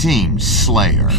Team Slayer.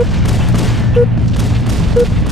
Boop. Boop. Boop.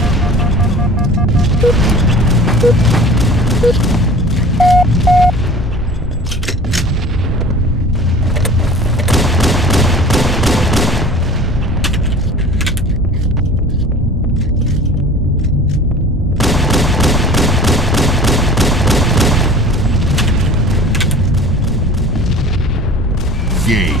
Game.